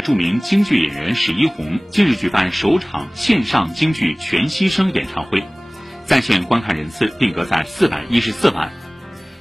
著名京剧演员史一红近日举办首场线上京剧全息声演唱会，在线观看人次定格在四百一十四万。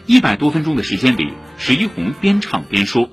一百多分钟的时间里，史一红边唱边说。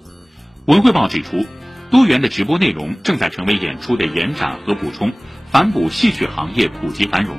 文汇报指出，多元的直播内容正在成为演出的延展和补充，反哺戏曲行业普及繁荣。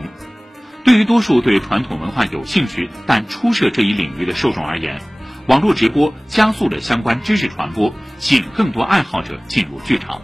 对于多数对传统文化有兴趣但初涉这一领域的受众而言，网络直播加速了相关知识传播，吸引更多爱好者进入剧场。